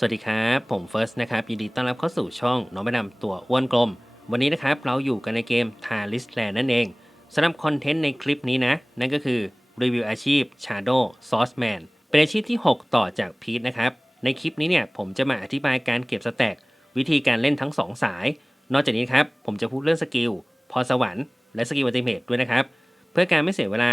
สวัสดีครับ ผมเฟิร์สนะครับ ยินดีต้อนรับเข้าสู่ช่องน้องแม่ดำตัวอ้วนกลม วันนี้นะครับ เราอยู่กันในเกม t a r i s l a n d นั่นเองสำหรับคอนเทนต์ในคลิปนี้นะ นั่นก็คือรีวิวอาชีพ Shadow Sauceman เป็นอาชีพที่ 6 ต่อจากพีทนะครับ ในคลิปนี้เนี่ยผมจะมาอธิบายการเก็บสแต็กวิธีการเล่นทั้ง 2 สาย นอกจากนี้ครับ ผมจะพูดเรื่องสกิลพรสวรรค์และสกิลอัติเมตด้วยนะครับ เพื่อการไม่เสียเวลา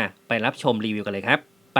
ไปรับชมรีวิวกันเลยครับไป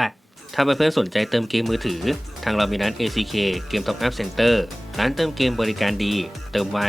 ถ้าเพื่อนๆสนใจเติมเกมมือถือ ทางเรามีร้าน ACK เกม Top Up Center ร้านเติมเกมบริการดี เติมไว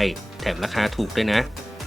แถมราคาถูกด้วยนะ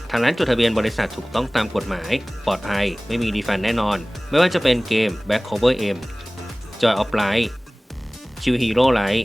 ทางร้านจดทะเบียนบริษัทถูกต้องตามกฎหมาย ปลอดภัย ไม่มีดีฟันแน่นอน ไม่ว่าจะเป็นเกม Back Cover M Joy of Light Chill Hero Light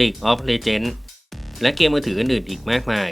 League of Legends และเกมมือถืออื่นๆอีกมากมาย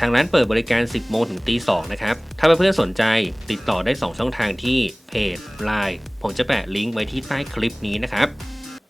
ทางร้านเปิดบริการ 10 โมงถึงตี2นะครับ ถ้าเพื่อนๆสนใจติดต่อได้ 2 ช่องทางที่เพจ Line ผมจะแปะลิงก์ไว้ที่ใต้คลิปนี้นะครับ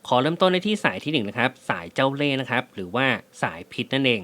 ขอเริ่มต้นในที่สายที่1นะครับ สายเจ้าเล่ห์นะครับ หรือว่าสายพิษนั่นเอง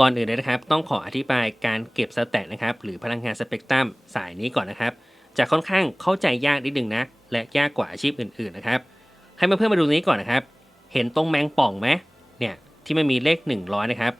ก่อนอื่นเลยนะครับ ต้องขออธิบายการเก็บสแตทนะครับ หรือพลังงานสเปกตรัมสายนี้ก่อนนะครับ จะค่อนข้างเข้าใจยากนิดนึงนะ และยากกว่าอาชีพอื่นๆนะครับ ให้มาเพื่อนมาดูนี้ก่อนนะครับ เห็นตรงแมงป่องไหมเนี่ย ที่มันมีเลข 100 นะครับ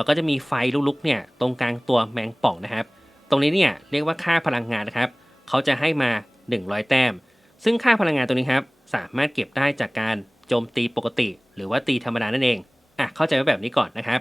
แล้วก็จะมีไฟลุกๆเนี่ยตรงกลางตัวแมงป่องนะครับ ตรงนี้เนี่ยเรียกว่าค่าพลังงานนะครับเขาจะให้มา 100 แต้ม ซึ่งค่าพลังงานตัวนี้ครับสามารถเก็บได้จากการโจมตีปกติ หรือว่าตีธรรมดานั่นเองอะเข้าใจไว้แบบนี้ก่อนนะครับ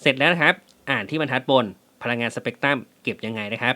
เสร็จแล้วนะครับ อ่านที่บรรทัดบนพลังงานสเปกตรัมเก็บยังไงนะครับ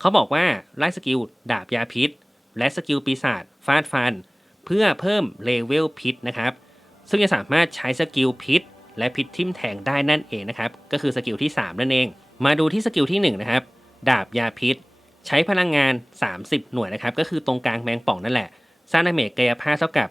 เขาบอกว่าไล่สกิลดาบยาพิษ และสกิลปีศาจฟาดฟัน เพื่อเพิ่มเลเวลพิษนะครับ ซึ่งจะสามารถใช้สกิลพิษ และพิษทิ่มแทงได้นั่นเองนะครับ ก็คือสกิลที่ 3 นั่นเอง มาดูที่สกิลที่ 1 นะครับ ดาบยาพิษ ใช้พลังงาน 30 หน่วยนะครับ ก็คือตรงกลางแมงป่องนั่นแหละสร้างดาเมจกายภาพเท่ากับ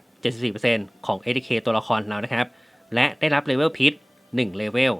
74%ของ ATK ตัวละครเรานะครับ และได้รับเลเวลพิษ1เลเวล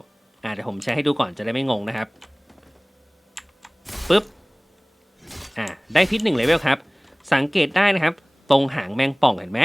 อ่าเดี๋ยวผมใช้ให้ดูก่อนจะได้ไม่งงนะครับปึ๊บอ่าได้พิษ1เลเวลครับ สังเกตได้นะครับ ตรงหางแมงป่องเห็นไหม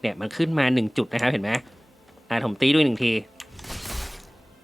เนี่ยมันขึ้นมา 1 จุดนะครับเห็นไหมอ่าผมตีด้วยหนึ่งที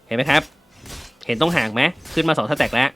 เห็นไหมครับ เห็นตรงห่างไหมขึ้นมา2สแต็กแล้ว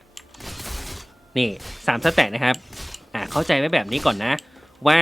นี่3สแต็กนะครับ อ่าเข้าใจไว้แบบนี้ก่อนนะ ว่า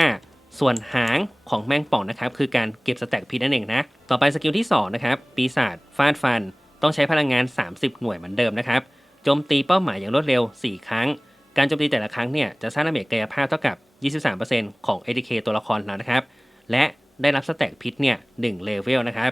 ส่วนหางของแมงป่องนะครับ คือการเก็บสแต็กพิษนั่นเองนะ ต่อไปสกิลที่2นะครับ ปีศาจฟาดฟัน ต้องใช้พลังงาน 30 หน่วยเหมือนเดิมนะครับ โจมตีเป้าหมายอย่างรวดเร็ว 4 ครั้ง การโจมตีแต่ละครั้งเนี่ยจะสร้างดาเมจกายภาพเท่ากับ 23%ของ ATK ตัวละครเรานะครับ และได้รับสแต็กพิษเนี่ย1เลเวลนะครับ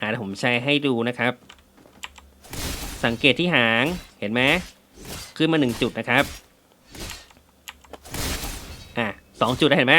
อ่าเดี๋ยวผมใช้ให้ดูนะครับ สังเกตที่หางเห็นไหมขึ้นมา 1 จุดนะครับอะสองจุดได้เห็นไหม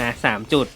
อะสามจุด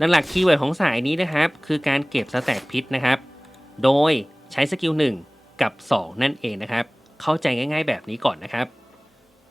นั่นหลักคีย์เวิร์ดของสายนี้นะครับ คือการเก็บสแต็กพิษนะครับ โดยใช้สกิล1 กับ 2 นั่นเองนะครับ เข้าใจง่าย ๆ แบบนี้ก่อนนะครับ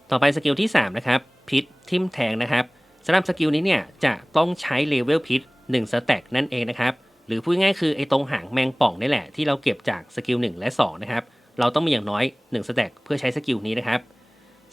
ต่อไปสกิลที่ 3 นะครับ พิษทิมแทงนะครับสำหรับสกิลนี้เนี่ยจะต้องใช้เลเวลพิษ1สแต็กนั่นเองนะครับ หรือพูดง่ายคือไอ้ตรงหางแมงป่องนี่แหละที่เราเก็บจากสกิล1และ2นะครับเราต้องมีอย่างน้อย1สแต็กเพื่อใช้สกิลนี้นะครับ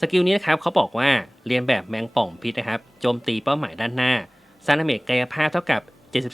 สกิลนี้นะครับเขาบอกว่าเรียนแบบแมงป่องพิษนะครับโจมตีเป้าหมายด้านหน้าสร้างดาเมจกายภาพเท่ากับ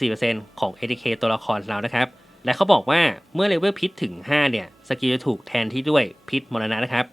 74%ของ ATK ตัวละครเรานะครับและเขาบอกว่าเมื่อเลเวลพิษถึง 5 เนี่ยสกิลจะถูกแทนที่ด้วยพิษมรณะนะครับ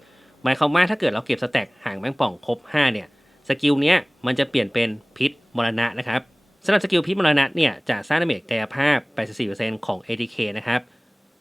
หมายความว่าถ้าเกิดเราเก็บสแต็กหางแมงป่องครบ 5 เนี่ยสกิลเนี้ยมันจะเปลี่ยนเป็นพิษมรณะนะครับ สำหรับสกิลพิษมรณะเนี่ยจะสร้างดาเมจกายภาพ 84%ของ ATK นะครับ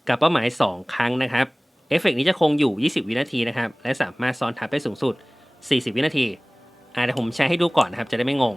กับเป้าหมาย 2 ครั้งนะครับเอฟเฟกต์นี้จะคงอยู่ 20 วินาทีนะครับ และสามารถซ้อนทับได้สูงสุด 40 วินาทีอ่าเดี๋ยวผมใช้ให้ดูก่อนนะครับ จะได้ไม่งง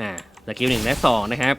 อ่าสกิลหนึ่งและสองนะครับ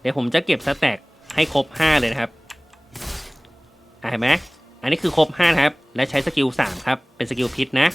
เดี๋ยวผมจะเก็บสแต็กให้ครบ 5 เลยนะครับอ่าเห็นไหมอันนี้คือครบ 5 นะครับ และใช้สกิล 3 ครับ เป็นสกิลพิษนะ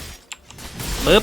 ปึ๊บ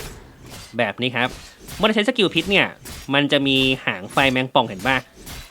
แบบนี้ครับ เมื่อใช้สกิลพิษเนี่ยมันจะมีหางไฟแมงป่องเห็นป่ะ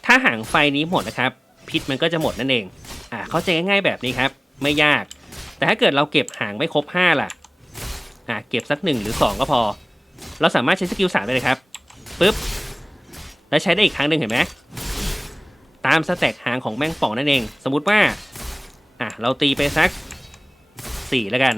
ถ้าหางไฟนี้หมดนะครับ พิษมันก็จะหมดนั่นเองอ่าเข้าใจง่ายๆแบบนี้ครับ ไม่ยาก แต่ถ้าเกิดเราเก็บหางไม่ครบ 5 ล่ะอ่าเก็บสัก 1 หรือ 2 ก็พอ เราสามารถใช้สกิล3ได้เลยครับปึ๊บแล้วใช้ได้อีกครั้งหนึ่งเห็นไหมตามสแต็กหางของแมงป่องนั่นเอง สมมุติว่าอะเราตีไปสัก4แล้วกัน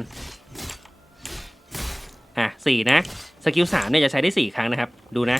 อะ4นะ สกิล3เนี่ยจะใช้ได้4ครั้งนะครับ ดูนะ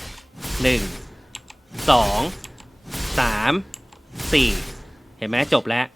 1 2 3 4เห็นไหมจบแล้ว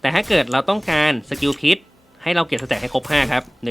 แต่ถ้าเกิดเราต้องการสกิลพิษให้เราเก็บสแต็กให้ครบ5ครับ1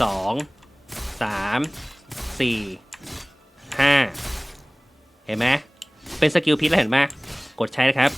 2 3 4 5เห็นไหมเป็นสกิลพิษแล้วเห็นไหมกดใช้นะครับ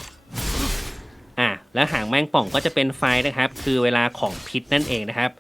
แล้วหางแมงป่องก็จะเป็นไฟนะครับ คือเวลาของพิษนั่นเองนะครับ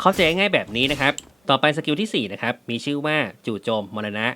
เข้าใจง่ายแบบนี้นะครับ ต่อไปสกิลที่ 4 นะครับ มีชื่อว่าจู่โจมมรณะ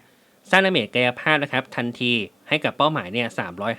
สร้างดาเมจกายภาพนะครับ ทันทีให้กับเป้าหมายเนี่ย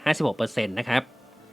356%นะครับ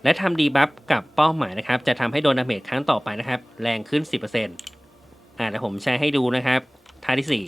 และทำดีบัฟกับเป้าหมายนะครับ จะทำให้โดนดาเมจครั้งต่อไปนะครับ แรงขึ้น 10%อ่าเดี๋ยวผมแชร์ให้ดูนะครับท่าที่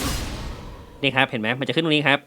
4นี่ครับเห็นไหมมันจะขึ้นตรงนี้ครับ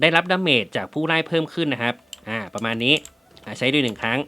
ได้รับดาเมจจากผู้ไล่เพิ่มขึ้นนะครับอ่าประมาณนี้ใช้ด้วยหนึ่งครั้ง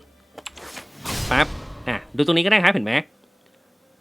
ปั๊บอะดูตรงนี้ก็ได้ครับเห็นไหม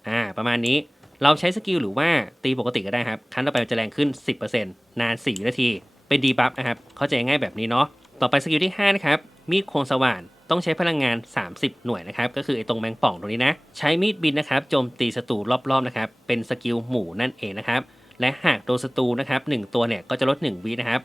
อ่าประมาณนี้เราใช้สกิลหรือว่าตีปกติก็ได้ครับครั้งต่อไปมันจะแรงขึ้น 10%นาน4นาที เป็นดีบัฟนะครับ เข้าใจง่ายแบบนี้เนาะต่อไปสกิลที่ 5 นะครับ มีดโคงสว่านต้องใช้พลังงาน 30 หน่วยนะครับ ก็คือไอ้ตรงแมงป่องตรงนี้นะ ใช้มีดบินนะครับโจมตีศัตรูรอบๆนะครับ เป็นสกิลหมู่นั่นเองนะครับ และหากโดนศัตรูนะครับหนึ่งตัวเนี่ยก็จะลด 1วินะครับ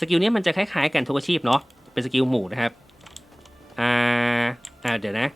สกิลนี้มันจะคล้ายๆกันทุกอาชีพเนาะ เป็นสกิลหมู่นะครับ อ่า อ่า เดี๋ยวนะ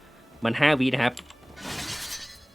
มัน 5วินะครับ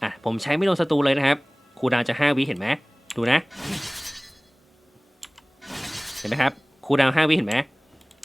อะ ผมใช้ไม่โดนศัตรูเลยนะครับคูดาวจะ 5วิเห็นไหมดูนะ เห็นไหมครับคูดาว5วิเห็นไหม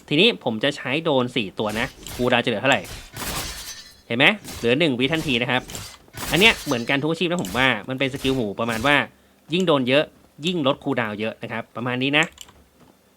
ทีนี้ผมจะใช้โดน 4 ตัวนะคูดาวจะเหลือเท่าไหร่ เห็นไหมเหลือ 1วิทันทีนะครับ อันเนี้ยเหมือนกันทุกอาชีพนะผมว่ามันเป็นสกิลหมู่ประมาณว่า ยิ่งโดนเยอะ ยิ่งลดคูดาวเยอะนะครับ ประมาณนี้นะ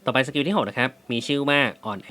ต่อไปสกิลที่6นะครับ มีชื่อว่าอ่อนแอ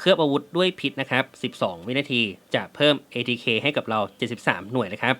เคลือบอาวุธด้วยพิษนะครับ 12 วินาที จะเพิ่ม ATK ให้กับเรา 73 หน่วยนะครับ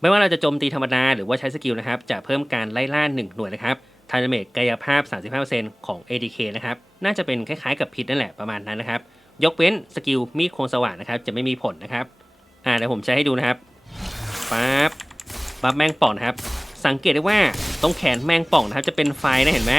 ไม่ว่าเราจะโจมตีธรรมดาหรือว่าใช้สกิลนะครับ จะเพิ่มการไล่ล่า 1 หน่วยนะครับทาร์เมจกายภาพ 35%ของ ATK นะครับ น่าจะเป็นคล้ายๆกับพิษนั่นแหละประมาณนั้นนะครับ ยกเว้นสกิลมีดโคงสว่านนะครับ จะไม่มีผลนะครับ อ่าเดี๋ยวผมใช้ให้ดูนะครับปั๊บปั๊บแมงป่องครับ สังเกตได้ว่าตรงแขนแมงป่องนะครับ จะเป็นไฟนะเห็นไหม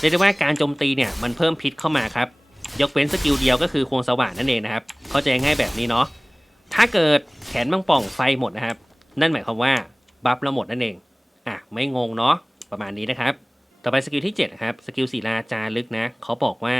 เรียกได้ว่าการโจมตีเนี่ยมันเพิ่มพิษเข้ามาครับ ยกเว้นสกิลเดียวก็คือควงสว่านนั่นเองนะครับ เข้าใจง่ายแบบนี้เนาะ ถ้าเกิดแขนมังป่องไฟหมดนะครับ นั่นหมายความว่าบัฟเราหมดนั่นเอง อะไม่งงเนาะประมาณนี้นะครับ ต่อไปสกิลที่7นะครับ สกิลศิลาจารึกนะ เขาบอกว่า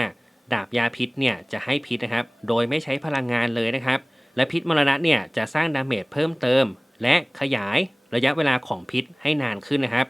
ดาบยาพิษเนี่ยจะให้พิษนะครับ โดยไม่ใช้พลังงานเลยนะครับ และพิษมรณะเนี่ยจะสร้างดาเมจเพิ่มเติม และขยายระยะเวลาของพิษให้นานขึ้นนะครับ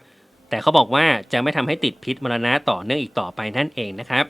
แต่เขาบอกว่าจะไม่ทำให้ติดพิษมรณะต่อเนื่องอีกต่อไปนั่นเองนะครับ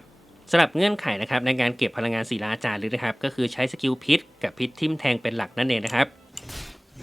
สำหรับเงื่อนไขนะครับในการเก็บพลังงานศิลาจารึกนะครับ ก็คือใช้สกิลพิษกับพิษทิ่มแทงเป็นหลักนั่นเองนะครับ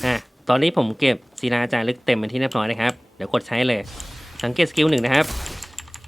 อะตอนนี้ผมเก็บศิลาจารึกเต็มเป็นที่เรียบร้อยนะครับเดี๋ยวกดใช้เลย สังเกตสกิลหนึ่งนะครับ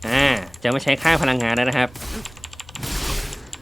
อ่าจะไม่ใช้ค่าพลังงานแล้วนะครับ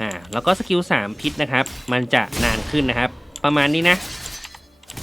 อ่าแล้วก็สกิล3พิษนะครับ มันจะนานขึ้นนะครับ ประมาณนี้นะ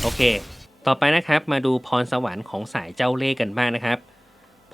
โอเค ต่อไปนะครับมาดูพรสวรรค์ของสายเจ้าเล่ห์กันบ้างนะครับ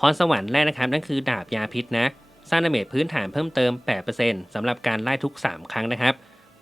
พรสวรรค์แรกนะครับนั่นคือดาบยาพิษนะสร้างดาเมจพื้นฐานเพิ่มเติม 8%สำหรับการไล่ทุก 3 ครั้งนะครับ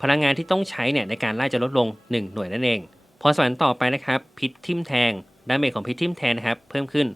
พลังงานที่ต้องใช้เนี่ยในการไล่จะลดลง 1 หน่วยนั่นเองพรสวรรค์ต่อไปนะครับ พิษทิ่มแทงดาเมจของพิษทิ่มแทงนะครับเพิ่มขึ้น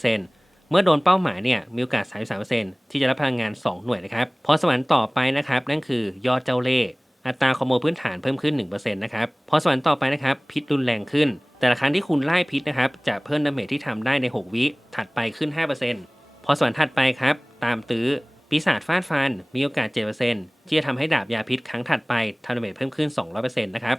6.7%เมื่อโดนเป้าหมายเนี่ยมีโอกาส 33%ที่จะรับพลังงาน 2 หน่วยนะครับพรสวรรค์ต่อไปนะครับนั่นคือยอดเจ้าเล่ห์ อัตราคอมโบพื้นฐานเพิ่มขึ้น 1%นะครับพรสวรรค์ต่อไปนะครับ พิษรุนแรงขึ้น แต่ละครั้งที่คุณไล่พิษนะครับ จะเพิ่มดาเมจที่ทำได้ใน 6 วิถัดไปขึ้น 5%พอส่วนถัดไปครับ ตามตื้อปีศาจฟาดฟัน มีโอกาส 7%ที่จะทำให้ดาบยาพิษครั้งถัดไปทำดาเมจเพิ่มขึ้น 200%นะครับ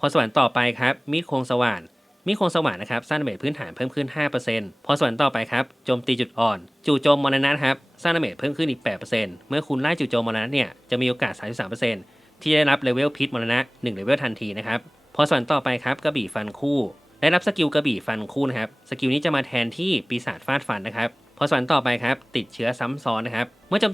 พอส่วนต่อไปครับมีดโคงสว่านมีโครงสว่านนะครับสร้างดาเมจพื้นฐานเพิ่มขึ้น 5%พอส่วนต่อไปครับโจมตีจุดอ่อน จู่โจมมรณะครับสร้างดาเมจเพิ่มขึ้นอีก 8%เมื่อคุณไล่จู่โจมมรณะเนี่ยจะมีโอกาส 33% ที่ได้รับเลเวลพิษมรณะ1เลเวลทันทีนะครับ พอส่วนต่อไปครับกระบี่ฟันคู่ ได้รับสกิลกระบี่ฟันคู่นะครับ สกิลนี้จะมาแทนที่ปีศาจฟาดฟันนะครับ พอส่วนต่อไปครับ ติดเชื้อซ้ำซ้อนนะครับ เมื่อโจม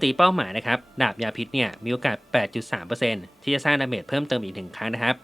ตีเป้าหมายนะครับ ดาบยาพิษเนี่ยมีโอกาส 8.3%ที่จะสร้างดาเมจเพิ่มเติมอีกหนึ่งครั้งนะครับ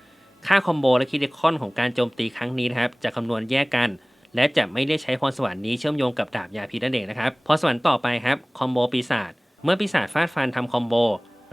ค่าคอมโบและคิดคอนของการโจมตีครั้งนี้นะครับ จะคำนวณแยกกันและจะไม่ได้ใช้พรสวรรค์นี้เชื่อมโยงกับดาบยาพิษนั่นเองนะครับ พรสวรรค์ต่อไปครับ คอมโบปีศาจ เมื่อปีศาจฟาดฟันทำคอมโบ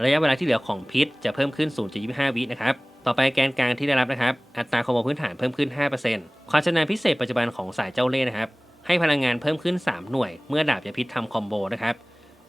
ระยะเวลาที่เหลือของพิษจะเพิ่มขึ้น 0.25 วินะครับ ต่อไปแกนกลางที่ได้รับนะครับ อัตราคอมโบพื้นฐานเพิ่มขึ้น 5%ความชำนาญพิเศษปัจจุบันของสายเจ้าเล่ห์นะครับ ให้พลังงานเพิ่มขึ้น 3 หน่วย เมื่อดาบยาพิษทำคอมโบนะครับ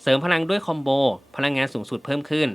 เสริมพลังด้วยคอมโบ พลังงานสูงสุดเพิ่มขึ้น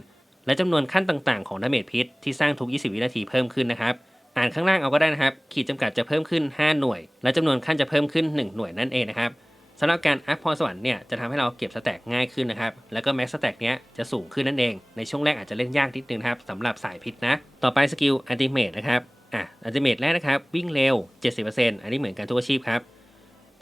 และจำนวนขั้นต่างๆ ของดาเมจพิษที่สร้างทุก 20 วินาทีเพิ่มขึ้นนะครับ อ่านข้างล่างเอาก็ได้นะครับ ขีดจำกัดจะเพิ่มขึ้น 5 หน่วย และจำนวนขั้นจะเพิ่มขึ้น 1 หน่วยนั่นเองนะครับ สำหรับการอัพพรสวรรค์เนี่ยจะทำให้เราเก็บสแต็กง่ายขึ้นนะครับ แล้วก็แม็กสแต็กเนี้ยจะสูงขึ้นนั่นเอง ในช่วงแรกอาจจะเล่นยากนิดนึงครับสำหรับสายพิษนะ ต่อไปสกิลอันติเมตนะครับ อะอันติเมตแรกนะครับ วิ่งเร็ว 70%อันนี้เหมือนกันทุกอาชีพครับ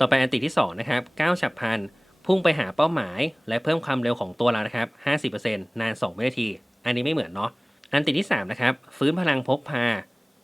ต่อไปอันติที่2นะครับก้าวฉับพลันพุ่งไปหาเป้าหมาย และเพิ่มความเร็วของตัวเรานะครับ50%นาน2วินาที อันนี้ไม่เหมือนเนาะ อันติที่3นะครับฟื้นพลังพกพา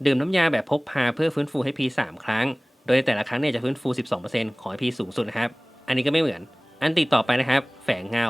ดื่มน้ำยาแบบพกพาเพื่อฟื้นฟูให้พี3ครั้ง โดยแต่ละครั้งเนี่ยจะฟื้นฟู 12%ของ IP สูงสุดนะครับ อันนี้ก็ไม่เหมือน อันติดต่อไปนะครับ แฝงเงา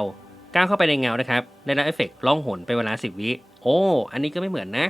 ก้าวเข้าไปในเงานะครับ ได้รับเอฟเฟกต์ล่องหนเป็นเวลา 10 วิ โอ้ อันนี้ก็ไม่เหมือนนะ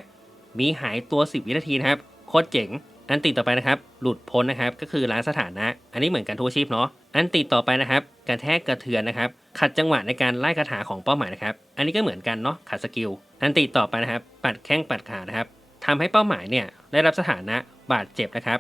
มีหายตัว 10 วินาทีนะครับ โคตรเจ๋ง อันติดต่อไปนะครับ หลุดพ้นนะครับ ก็คือล้างสถานะ อันนี้เหมือนกันทั่วชีพเนาะ อันติดต่อไปนะครับ กระแทกกระเทือนนะครับ ขัดจังหวะในการไล่คาถาของเป้าหมายนะครับ อันนี้ก็เหมือนกันเนาะ ขัดสกิล อันติดต่อไปนะครับ ปัดแข้งปัดขานะครับทำให้เป้าหมายเนี่ยได้รับสถานะบาดเจ็บนะครับ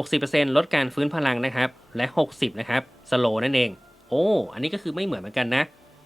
60%ลดการฟื้นพลังนะครับ และ 60 นะครับสโลนั่นเอง โอ้ อันนี้ก็คือไม่เหมือนเหมือนกันนะ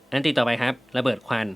อันติดต่อไปครับ ระเบิดควัน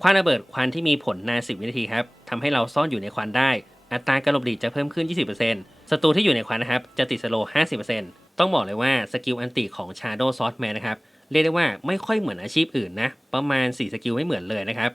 ควันระเบิดควันที่มีผลนาน 10 วินาทีครับทำให้เราซ่อนอยู่ในควันได้ อัตราการหลบหลีกจะเพิ่มขึ้น 20%ศัตรูที่อยู่ในควันนะครับ จะติดสโลว์50%ต้องบอกเลยว่าสกิลอันติของ Shadow Swordman นะครับ เรียกได้ว่าไม่ค่อยเหมือนอาชีพอื่นนะ ประมาณ 4 สกิลไม่เหมือนเลยนะครับ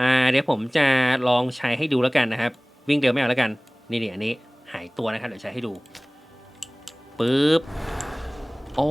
อ่า เดี๋ยวผมจะลองใช้ให้ดูแล้วกันนะครับ วิ่งเร็วไม่เอาแล้วกัน นี่นี่อันนี้หายตัวนะครับ เดี๋ยวใช้ให้ดู ปึ๊บ โอ้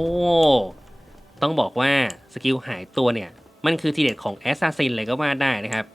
ต้องบอกว่าสกิลหายตัวเนี่ย มันคือทีเด็ดของแอสซ s ซินเลยก็ว่าได้นะครับ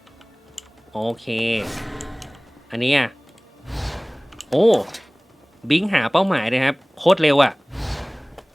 โอเค อันนี้อะ โอ้ บิงหาเป้าหมายนะครับ โคตรเร็วอะ่ะ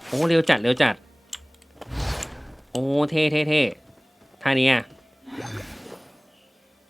โอ้ เร็วจัดเร็วจัด โอ้ เท่เท่เท่ท่านี้อะ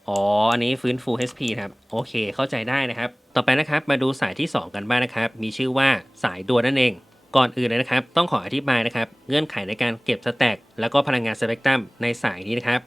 อ๋อ อันนี้ฟื้นฟู HP ครับ โอเค เข้าใจได้นะครับ ต่อไปนะครับมาดูสายที่ 2 กันบ้างนะครับ มีชื่อว่าสายด่วนนั่นเอง ก่อนอื่นเลยนะครับ ต้องขออธิบายนะครับ เงื่อนไขในการเก็บสแต็กแล้วก็พลังงานสเปกตรัมในสายนี้นะครับ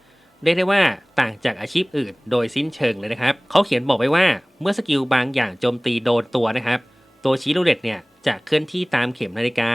เรียกได้ว่าต่างจากอาชีพอื่นโดยสิ้นเชิงเลยนะครับเขาเขียนบอกไว้ว่าเมื่อสกิลบางอย่างโจมตีโดนตัวนะครับ ตัวชี้ลูเด็ดเนี่ยจะเคลื่อนที่ตามเข็มนาฬิกา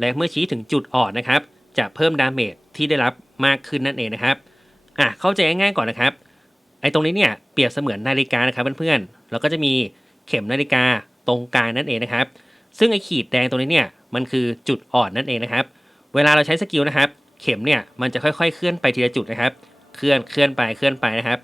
และเมื่อชี้ถึงจุดอ่อนนะครับ จะเพิ่มดาเมจที่ได้รับมากขึ้นนั่นเองนะครับอะเข้าใจง่ายๆก่อนนะครับไอ้ตรงนี้เนี่ยเปรียบเสมือนนาฬิกานะครับเพื่อนๆแล้วก็จะมี เข็มนาฬิกาตรงกลางนั่นเองนะครับ ซึ่งไอ้ขีดแดงตรงนี้เนี่ยมันคือจุดอ่อนนั่นเองนะครับ เวลาเราใช้สกิลนะครับ เข็มเนี่ยมันจะค่อยๆ เคลื่อนไปทีละจุดนะครับ เคลื่อนเคลื่อนไปเคลื่อนไปนะครับ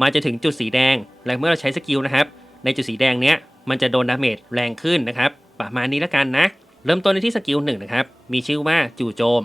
มาจะถึงจุดสีแดง และเมื่อเราใช้สกิลนะครับ ในจุดสีแดงเนี้ยมันจะโดนดาเมจแรงขึ้นนะครับ ประมาณนี้แล้วกันนะ เริ่มต้นในที่สกิลหนึ่งนะครับ มีชื่อว่าจู่โจม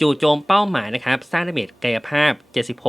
จู่โจมเป้าหมายนะครับ สร้างดาเมจกายภาพ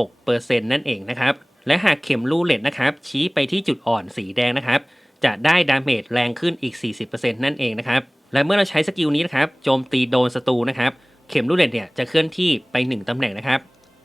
76%นั่นเองนะครับ และหากเข็มลูเลตนะครับ ชี้ไปที่จุดอ่อนสีแดงนะครับ จะได้ดาเมจแรงขึ้นอีก 40%นั่นเองนะครับ และเมื่อเราใช้สกิลนี้นะครับ โจมตีโดนศัตรูนะครับ เข็มลูเลตเนี่ยจะเคลื่อนที่ไป 1ตำแหน่งนะครับ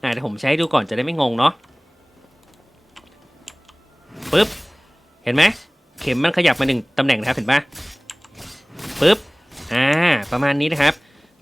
อ่าเดี๋ยวผมใช้ให้ดูก่อนจะได้ไม่งงเนาะปึ๊บ เห็นไหมเข็มมันขยับมาหนึ่งตำแหน่งนะครับเห็นปะปึ๊บ อ่า ประมาณนี้นะครับ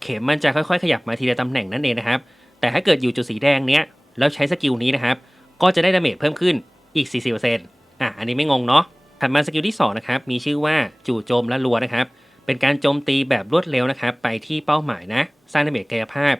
เข็มมันจะค่อยๆ ขยับมาทีละตำแหน่งนั่นเองนะครับ แต่ถ้าเกิดอยู่จุดสีแดงเนี้ยแล้วใช้สกิลนี้นะครับ ก็จะได้ดาเมจเพิ่มขึ้นอีก 40%อะ อันนี้ไม่งงเนาะ ถัดมาสกิลที่2นะครับมีชื่อว่าจู่โจมและรัวนะครับเป็นการโจมตีแบบรวดเร็วนะครับไปที่เป้าหมายนะสร้างดาเมจกายภาพ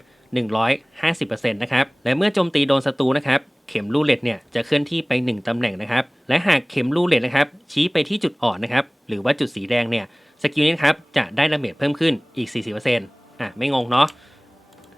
150%นะครับและเมื่อโจมตีโดนศัตรูนะครับเข็มลูเลตเนี่ยจะเคลื่อนที่ไป 1ตำแหน่งนะครับและหากเข็มลูเลตนะครับชี้ไปที่จุดอ่อนนะครับหรือว่าจุดสีแดงเนี่ยสกิลนี้นครับจะได้ดาเมจเพิ่มขึ้นอีก 40%อะไม่งงเนาะ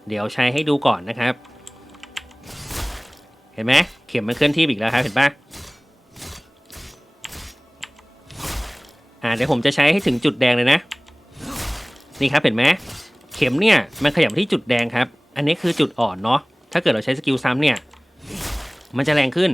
เดี๋ยวใช้ให้ดูก่อนนะครับ เห็นไหมเข็มมันเคลื่อนที่อีกแล้วครับเห็นปะ เดี๋ยวผมจะใช้ให้ถึงจุดแดงเลยนะ นี่ครับเห็นไหมเข็มเนี่ยมันขยับที่จุดแดงครับ อันนี้คือจุดอ่อนเนาะถ้าเกิดเราใช้สกิลซ้ำเนี่ย มันจะแรงขึ้น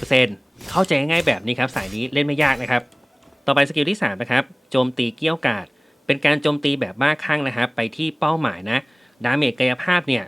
40%เข้าใจง่ายแบบนี้ครับ สายนี้เล่นไม่ยากนะครับ ต่อไปสกิลที่3นะครับโจมตีเกี้ยวกาดเป็นการโจมตีแบบบ้าคลั่งนะครับ ไปที่เป้าหมายนะดาเมจกายภาพเนี่ย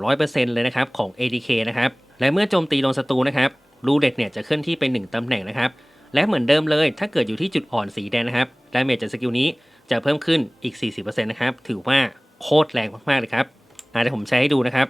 300%เลยนะครับของ ADK นะครับ และเมื่อโจมตีโดนศัตรูนะครับ รูเด็ดเนี่ยจะเคลื่อนที่ไป 1ตำแหน่งนะครับ และเหมือนเดิมเลย ถ้าเกิดอยู่ที่จุดอ่อนสีแดงนะครับดาเมจจากสกิลนี้จะเพิ่มขึ้นอีก 40%นะครับ ถือว่าโคตรแรงมากๆเลยครับอาเดี๋ยวผมใช้ให้ดูนะครับ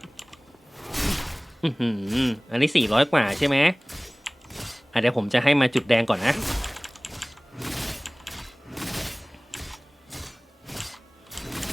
อืมอันนี้ 400 กว่าใช่ไหมอะเดี๋ยวผมจะให้มาจุดแดงก่อนนะ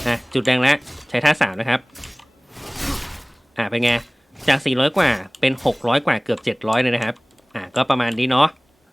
อะ จุดแดงแล้ว ใช้ท่าสามนะครับ อะเป็นไง จาก 400 กว่าเป็น 600 กว่าเกือบ 700 เลยนะครับ อะก็ประมาณนี้เนาะ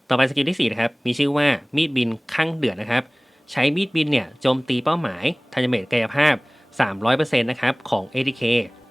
ต่อไปสกิลที่4นะครับ มีชื่อว่ามีดบินข้างเดือดนะครับ ใช้มีดบินเนี่ยโจมตีเป้าหมายทันเมตกายภาพ 300%นะครับของ ADK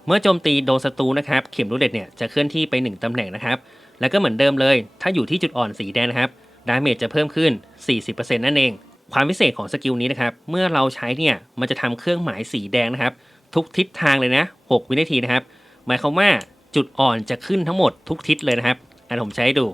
เมื่อโจมตีโดนศัตรูนะครับ เข็มรูเด็ดเนี่ยจะเคลื่อนที่ไป 1 ตำแหน่งนะครับ แล้วก็เหมือนเดิมเลย ถ้าอยู่ที่จุดอ่อนสีแดงนะครับ ดาเมจจะเพิ่มขึ้น 40%นั่นเอง ความพิเศษของสกิลนี้นะครับ เมื่อเราใช้เนี่ย มันจะทำเครื่องหมายสีแดงนะครับ ทุกทิศทางเลยนะ 6 วินาทีนะครับ หมายความว่าจุดอ่อนจะขึ้นทั้งหมดทุกทิศเลยนะครับ อันผมใช้ดู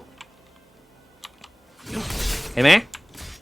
เห็นไหม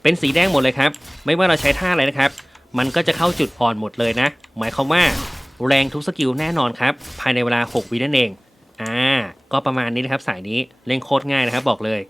เป็นสีแดงหมดเลยครับ ไม่ว่าเราใช้ท่าอะไรนะครับ มันก็จะเข้าจุดอ่อนหมดเลยนะ หมายความว่าแรงทุกสกิลแน่นอนครับ ภายในเวลา 6 วินั่นเอง อ่า ก็ประมาณนี้นะครับสายนี้เล่นโคตรง่ายนะครับบอกเลย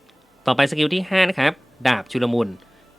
ต่อไปสกิลที่ 5 นะครับ ดาบชุลมุน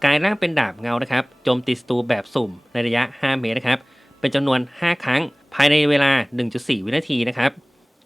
กลายร่างเป็นดาบเงานะครับ โจมตีศัตรูแบบสุ่มในระยะ 5 เมตรนะครับ เป็นจำนวน 5 ครั้ง ภายในเวลา 1.4 วินาทีนะครับ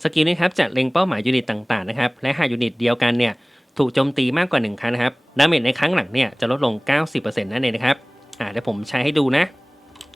สกิลนี้ครับจะเล็งเป้าหมายยูนิตต่างๆนะครับ และหากยูนิตเดียวกันเนี่ย ถูกโจมตีมากกว่า 1 ครั้งนะครับ ดาเมจในครั้งหลังเนี่ยจะลดลง 90%นั่นเองนะครับ อ่าเดี๋ยวผมใช้ให้ดูนะ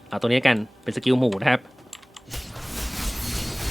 เอาตัวนี้กัน เป็นสกิลหมู่นะครับ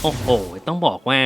โอ้โห ต้องบอกว่า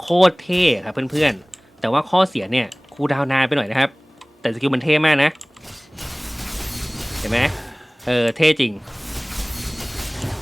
โคตรเท่ครับเพื่อนๆ แต่ว่าข้อเสียเนี่ยคูดาวนานไปหน่อยนะครับ แต่สกิลมันเท่มากนะ เห็นไหมเออเท่จริง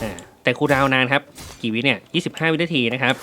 อ่า แต่คูดาวน์นานครับ กี่วิเนี่ย25 วินาทีนะครับ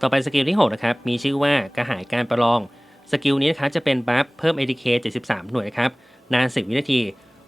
ต่อไปสกิลที่ 6 นะครับ มีชื่อว่ากระหายการประลอง สกิลนี้นะครับจะเป็นบัฟเพิ่ม ADK 73 หน่วยนะครับนาน 10 วินาที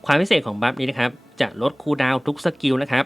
ความพิเศษของบัฟนี้นะครับจะลดคูลดาวทุกสกิลนะครับ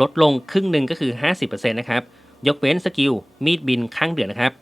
ลดลงครึ่งหนึ่งก็คือ 50%นะครับยกเว้นสกิลมีดบินข้างเดือดนะครับ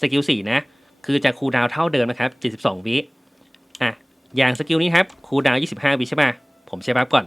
สกิล4นะคือจะคูลดาวเท่าเดิมนะครับ 72 วิอะอย่างสกิลนี้ครับคูลดาว 25 วิใช่ป่ะผมใช้บัฟก่อน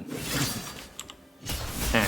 อะ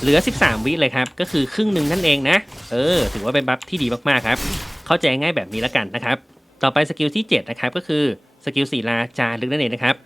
เหลือ 13 วิเลยครับก็คือครึ่งหนึ่งนั่นเองนะเออถือว่าเป็นบัฟที่ดีมากๆครับเข้าใจง่ายแบบนี้แล้วกันนะครับ ต่อไปสกิลที่ 7 นะครับ ก็คือสกิลศิลาจารึกนั่นเองนะครับ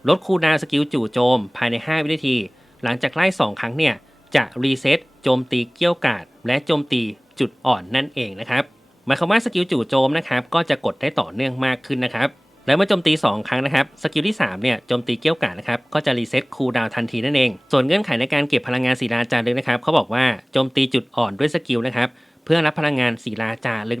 ลดคูดาวสกิลจู่โจม ภายใน 5 วินาที หลังจากไล่ 2 ครั้งเนี่ย จะรีเซ็ตโจมตีเกี้ยวกาด และโจมตีจุดอ่อนนั่นเองนะครับ หมายความว่าสกิลจู่โจมนะครับ ก็จะกดได้ต่อเนื่องมากขึ้นนะครับ แล้วเมื่อโจมตี 2 ครั้งนะครับ สกิลที่ 3 เนี่ยโจมตีเกี้ยวกาดนะครับ ก็จะรีเซ็ตคูดาวทันทีนั่นเอง ส่วนเงื่อนไขในการเก็บพลังงานศิลาจารึกนะครับเขาบอกว่าโจมตีจุดอ่อนด้วยสกิลนะครับ เพื่อรับพลังงานศิลาจารึก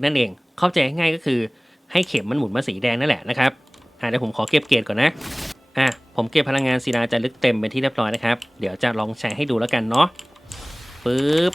นั่นเอง เข้าใจง่ายก็คือ ให้เข็มมันหมุนมาสีแดงนั่นแหละนะครับอ่าเดี๋ยวผมขอเก็บเกรดก่อนนะอะผมเก็บพลังงานศิลาจารึกเต็มเป็นที่เรียบร้อยนะครับ เดี๋ยวจะลองใช้ให้ดูแล้วกันเนาะปึ๊บ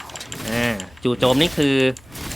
อ่าจู่โจมนี่คือ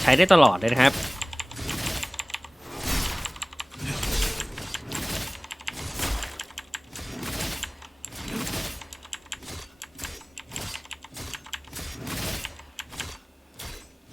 ใช้ได้ตลอดเลยนะครับ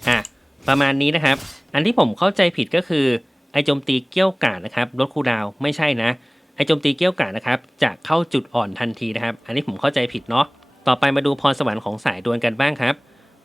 อะประมาณนี้นะครับ อันที่ผมเข้าใจผิดก็คือ ไอโจมตีเกี้ยวกาดนะครับลดคูดาวไม่ใช่นะ ไอโจมตีเกี้ยวกาดนะครับจะเข้าจุดอ่อนทันทีนะครับ อันนี้ผมเข้าใจผิดเนาะต่อไปมาดูพรสวรรค์ของสายดวลกันบ้างครับ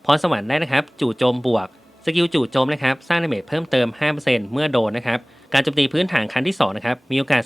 พรสวรรค์ได้นะครับ จู่โจมบวกสกิลจู่โจมนะครับสร้างดาเมจเพิ่มเติม 5%เมื่อโดนนะครับการโจมตีพื้นฐานครั้งที่2นะครับมีโอกาส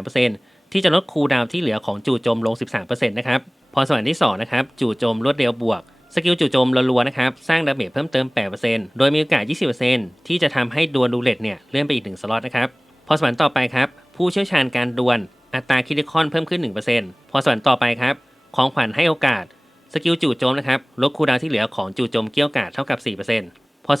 33.3%ที่จะลดคูลดาวที่เหลือของจู่โจมลง 13%นะครับพรสวรรค์ที่2นะครับจู่โจมรวดเร็วบวก สกิลจู่โจมรัวๆนะครับ สร้างดาเมจเพิ่มเติม 8%โดยมีโอกาส 20%ที่จะทำให้ดวลรูเล็ตเนี่ยเลื่อนไปอีก1สล็อตนะครับพรสวรรค์ต่อไปครับ ผู้เชี่ยวชาญการดวลอัตราคิดคอนเพิ่มขึ้น 1%พรสวรรค์ต่อไปครับ ของขวัญให้โอกาส สกิลจู่โจมนะครับลดคูลดาวที่เหลือของจู่โจมเกี้ยวกาดเท่ากับ 4%พอส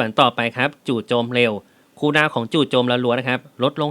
วรรค์ต่อไปครับ จู่โจมเร็ว คูลดาวของจู่โจมละลัวนะครับลดลง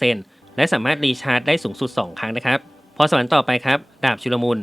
33%และสามารถรีชาร์จได้สูงสุด 2 ครั้งนะครับพอสวรรค์ต่อไปครับ ดาบชุลมุน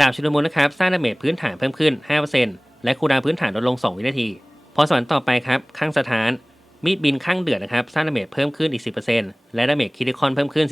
ดาบชุลมุนนะครับสร้างดาเมจพื้นฐานเพิ่มขึ้น 5%และคูลดาวพื้นฐานลดลง 2 วินาที พอสวรรค์ต่อไปครับข้างสถาน มีดบินข้างเดือดนะครับสร้างดาเมจเพิ่มขึ้นอีก 10%และดาเมจคิดิคอนเพิ่มขึ้น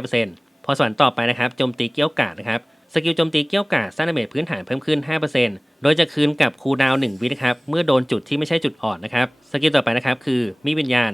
12.5%พอสวรรค์ต่อไปนะครับโจมตีเกี้ยวกาดนะครับสกิลโจมตีเกี้ยวกาดสร้างดาเมจพื้นฐานเพิ่มขึ้น 5%โดยจะคืนกับคูลดาว1วินะครับเมื่อโดนจุดที่ไม่ใช่จุดอ่อนนะครับสกิลต่อไปนะครับคือมีดวิญญาณ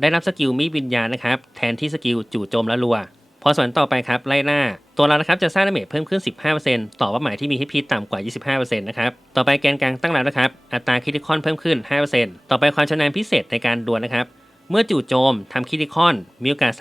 ได้รับสกิลมีดวิญญาณนะครับแทนที่สกิลจู่โจมและรัวพอส่วนต่อไปครับไล่ล่า ตัวเรานะครับจะสร้างดาเมจเพิ่มขึ้น 15%ต่อเป้าหมายที่มี HP ต่ำกว่า 25%นะครับ ต่อไปแกนกลางตั้งรับนะครับ อัตราคิดิคอนเพิ่มขึ้น 5%ต่อไปความชำนาญพิเศษในการดวลนะครับ เมื่อจู่โจมทำคิดิคอนมีโอกาส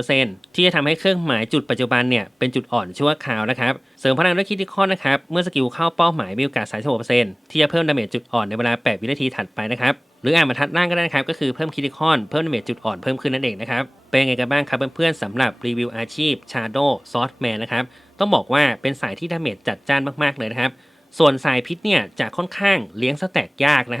33%ที่จะทำให้เครื่องหมายจุดปัจจุบันเนี่ยเป็นจุดอ่อนชั่วคราวนะครับ เสริมพลังด้วยคิดิคอนนะครับ เมื่อสกิลเข้าเป้าหมายมีโอกาส 36%ที่จะเพิ่มดาเมจจุดอ่อนในเวลา 8 วินาทีถัดไปนะครับ หรืออ่านบรรทัดล่างก็ได้นะครับ ก็คือเพิ่มคิดิคอนเพิ่มดาเมจจุดอ่อนเพิ่มขึ้นนั่นเองนะครับ เป็นไงกันบ้างครับเพื่อนๆสำหรับรีวิวอาชีพ Shadow Swordman นะครับ ต้องบอกว่าเป็นสายที่ดาเมจจัดจ้านมากๆเลยนะครับ ส่วนสายพิษเนี่ยจะค่อนข้างเลี้ยงสแต็กยากนะ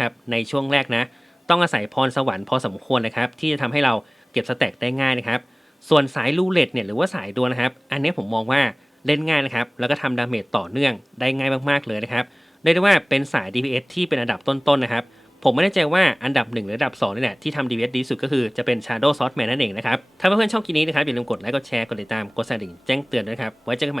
ครับในช่วงแรกนะ ต้องอาศัยพรสวรรค์พอสมควรนะครับที่จะทำให้เราเก็บสแต็กได้ง่ายนะครับ ส่วนสายลูเลตเนี่ยหรือว่าสายดวลนะครับ อันนี้ผมมองว่าเล่นง่ายนะครับ แล้วก็ทำดาเมจต่อเนื่องได้ง่ายมากๆเลยนะครับเรียกได้ว่าเป็นสาย DPS ที่เป็นอันดับต้นๆนะครับ ผมไม่แน่ใจว่าอันดับ 1 หรืออันดับ2นี่แหละที่ทำ DPS ดีสุดก็คือจะเป็น Shadow Swordman นั่นเองนะครับ ถ้าเพื่อนๆชอบคลิปนี้นะครับอย่าลืมกดไลค์กดแชร์กดติดตามกดสั่นดิ่งแจ้งเตือนด้วยครับไว้เจอกันให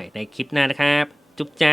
ม่ในคลิปหน้านะครับ จุ๊บจ้า